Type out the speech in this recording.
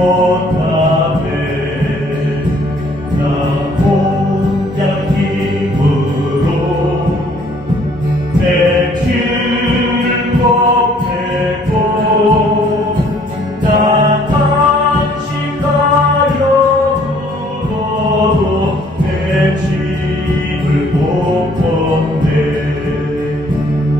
Oh.